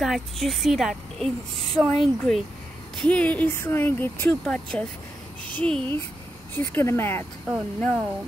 Guys, did you see that? It's so angry. Kitty is so angry. Two patches. She's she's gonna mad. Oh no.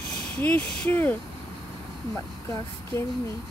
She should. Oh my God, scaring me.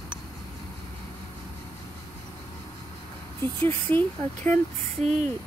Did you see? I can't see.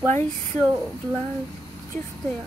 Why is so blind? Just there.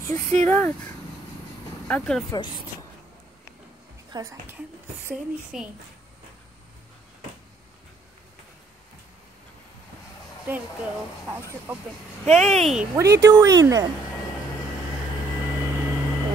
Did you see that? I'll go first. Because I can't see anything. There we go. Open. Hey, what are you doing?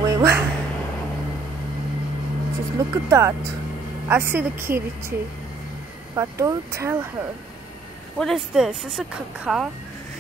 Wait, what? Just look at that. I see the kitty too. But don't tell her. What is this? Is a caca?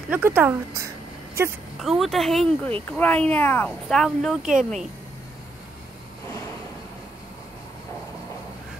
Look at that. Just go to hungry right now. Stop looking at me.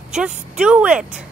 Just do it.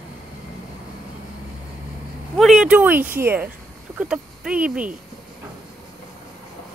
What are you doing here? Look at the baby.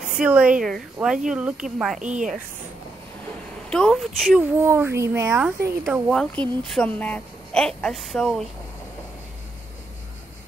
See you later. Why do you look at my ears? Don't you worry, man. I think they're walking some mad. Eh, I'm sorry.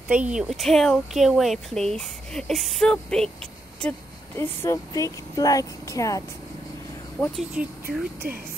Thank you. Tail, get away, please. It's so big. It's so big, black cat. What did you do this?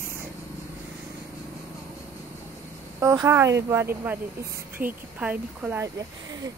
Oh, hi, everybody. everybody. It's Pinkie Pie Nikolai.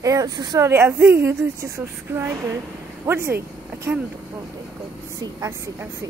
Uh, so sorry, I think you just a subscriber. What is it? I can't oh, go see. I see. I see.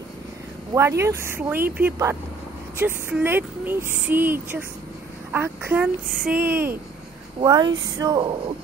Why are you sleepy? But just let me see. Just I can't see. Why so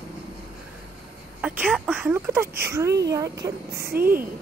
I can't look at that tree. I can't see.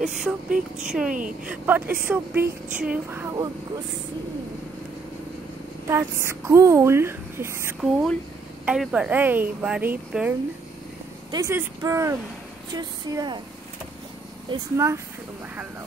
It's so big tree, but it's so big tree. How I go see? That's school. School. Everybody, buddy, burn. This is burn. Just see that. It's my. Hello.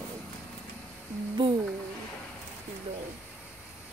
Boo. Low.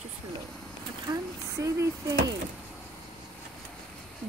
Just low. I can't see anything.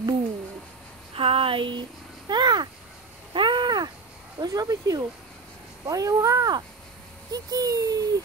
Boo. Hi. Ah! Ah! What's wrong with you? Why you are? Kiki!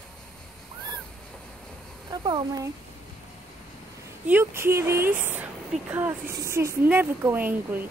Come on, man. You kitties, because she's never go angry.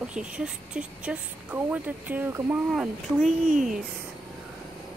Okay, just, just, just go with the two. Come on, please.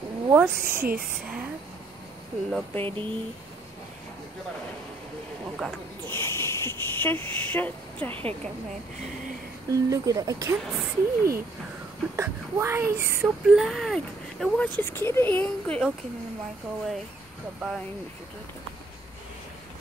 What she said? Hello, baby. Oh God. Shut, shut the heck up, man. Look at that. I can't see. Why is so black? And why just getting angry? Okay, never mind. Go away. Bye-bye. Oh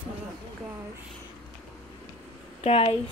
my gosh. Guys,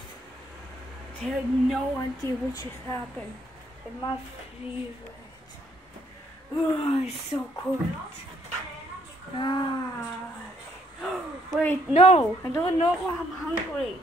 there's no idea what just happened. In my favorite. Oh, it's so cold. Ah. Wait, no. I don't know. Why I'm hungry.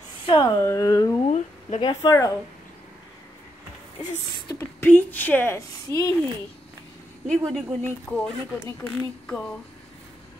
So, look at the photo. This is stupid peaches. Yee. Nico, Nico, Nico, Nico, Nico, Nico.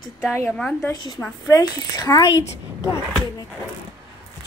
The Diamanda, she's my friend. She's hide. God damn it.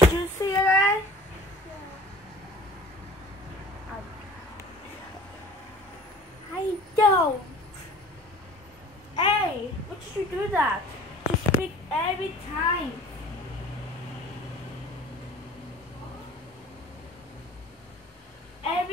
Did you see that? I don't. Hey, what did you do that? Just speak every time.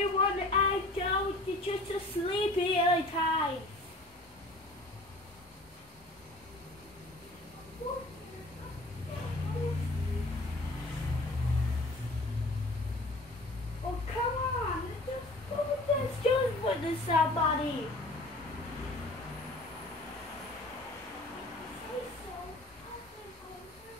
Everyone I go to just sleepy all the time.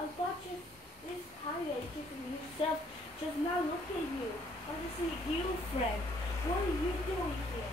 Unfortunately, this courage is yourself just now look at you. I just see you, friend. What are you doing here?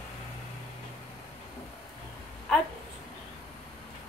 I,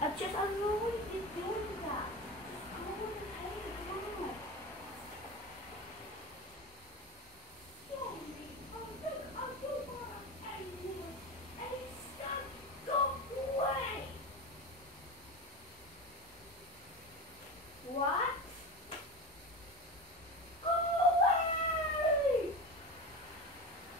I just, I don't know what you're doing.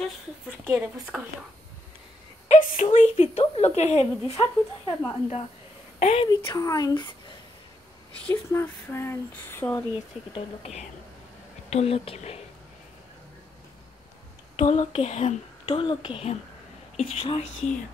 Just forget it, what's going on. It's sleepy, don't look at him. This happened to Amanda. Every time. It's just my friend. Sorry, I think don't look at him. Don't look at me. Don't look at him. Don't look at him. It's right here.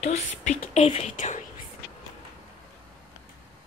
Don't speak every time.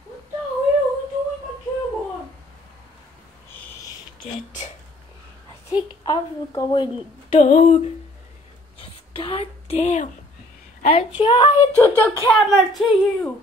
What the hell are you doing my? Shit. Think I'm going down. Just goddamn. I'm trying to the camera to you.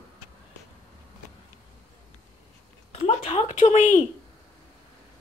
Come on, talk to me.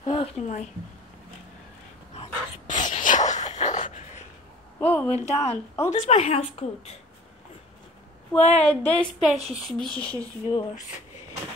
To me. Oh, we're done. Oh, this is my house coat. Well, this precious species is yours.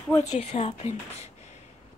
What just happened?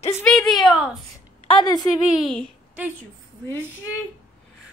This videos! Other TV! Did you fishy?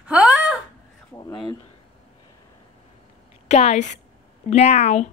Huh? Come on, man. Guys, now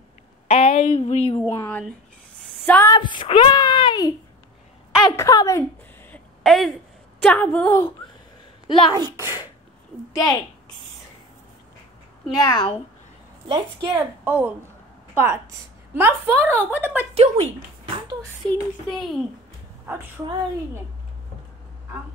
everyone subscribe and comment and down below like. Thanks. Now, let's get it on. But my photo, what am I doing? I don't see anything. I'm trying. I'm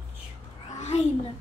trying.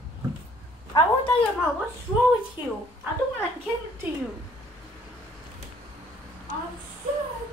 I want to tell you about what's wrong with you. I don't want to give it to you. I'm sorry.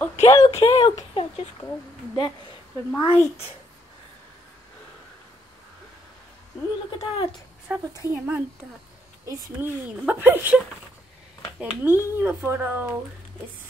Okay, okay, okay. I'll just go there. We might. Ooh, look at that. Sabotage Manta. It's me. My picture. And me, my photo. It's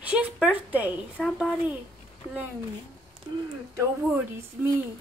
his birthday. Somebody. Lend. Mm, don't worry, it's me.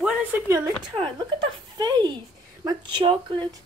What is it, Violetta? Look at the face. My chocolate.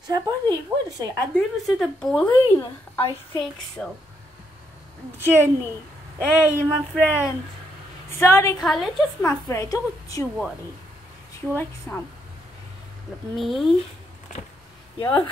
Somebody, wait a second. I never said the bullying. I think so. Jenny. Hey, my friend. Sorry, Khaled, just my friend. Don't you worry. Do You like some? Me. Yo,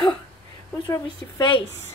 what's wrong with your face?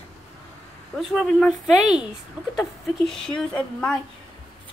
What's wrong with my face? Look at the freaking shoes and my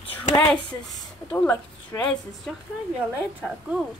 dresses. I don't like dresses. Just like Violetta. Good.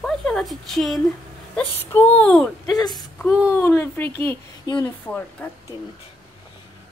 Why do you like to chin? The school. This is school in freaking uniform. God damn it.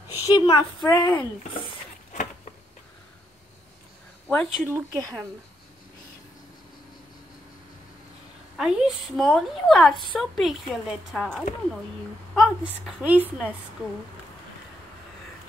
She my friends. Why don't you look at him? Are you small? You are so big, Violetta. I don't know you. Oh, this Christmas school.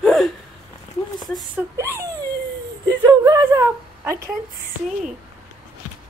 what is this? This so awesome. I can't see.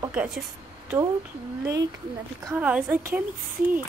Okay, just don't look because I can't see.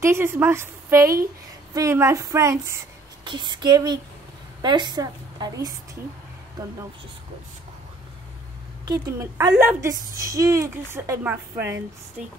This is my favorite, my friends. Scary person at least he don't know if she's going to school. Get them in. I love this shoes and my friends. Sick.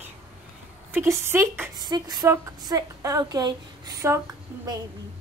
Figure sick, sick, suck, sick. Okay, suck, baby.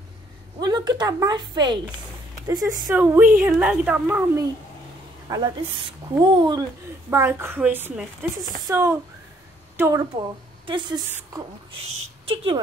Well, look at that, my face. This is so weird. At that, mommy. I love this school by Christmas. This is so adorable. This is. Sticky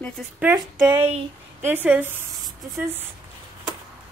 This is birthday. This is this is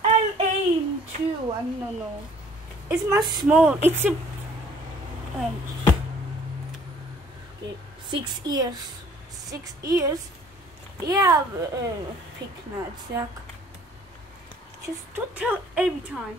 I'm aim too. I don't know. It's my small. It's a um six years. Six years. Yeah, uh, pick nuts. Yeah. Just don't tell every time.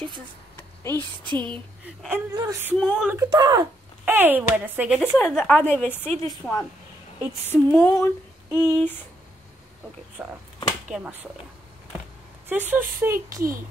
Just these tea and little small. Look at that. Hey, wait a second. This one I never see this one. It's small is okay. Sorry, get my soya. This is Seki.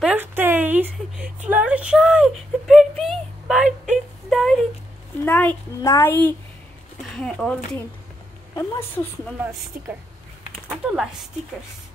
Birthdays, Fluttershy, baby. My it's ninety nine nine. All the my so smell a sticker. I don't like stickers.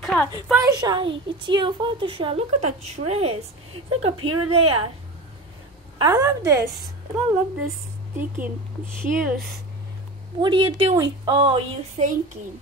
God, Fluttershy, it's you, Fluttershy. Look at the dress. It's like a there. I love this. I love this sticking shoes. What are you doing? Oh, you thinking.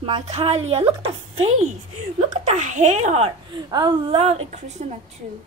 My Kalia, look at the face. Look at the hair. I love it, Christina too.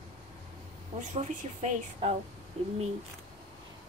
What's wrong with your face? Oh, mean.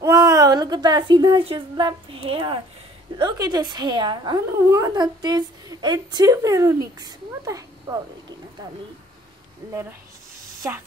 Wow, look at that. See, now just left hair. Look at this hair. I don't want that this. It's two Veroniques. What the heck? Oh, Natalie. Little shack.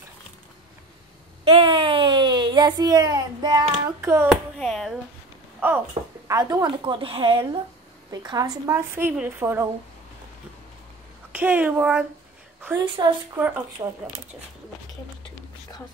Hey, that's the end. Now go hell. Oh, I don't want to go to hell because it's my favorite photo. Okay, everyone. Please subscribe. Oh, sorry. Me just my camera too because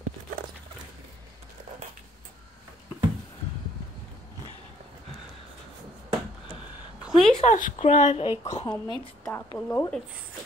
Please subscribe and comment down below. It's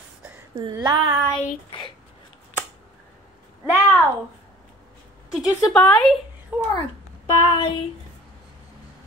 like. Now, did you say bye? Come on, bye.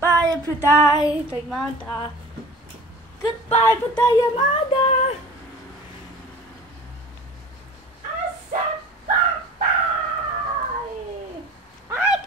Bye, Pudai, Yamada. Goodbye, Pudai Yamada. I said bye-bye.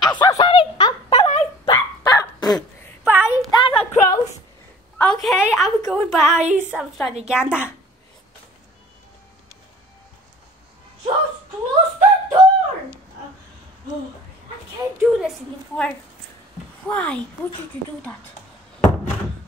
I'm so sorry. Oh, bye-bye. Bye-bye. Bye. That's a cross. Okay, I'm going by some trying Uganda. Just close the door. Uh, oh, I can't do this anymore. Why would you do that?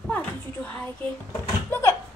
Why did you do Heike? Look at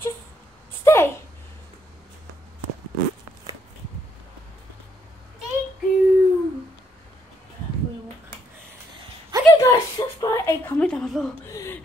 just stay. Thank you. Subscribe and comment down below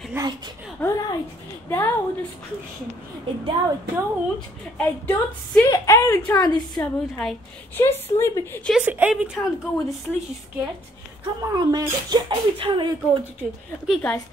and like. Alright, now description and now I don't and don't see every time this sabotage. She's sleeping. She's every time to go with the sleep she's scared. Come on, man. Just every time I go to do. Okay, guys.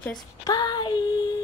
Just bye.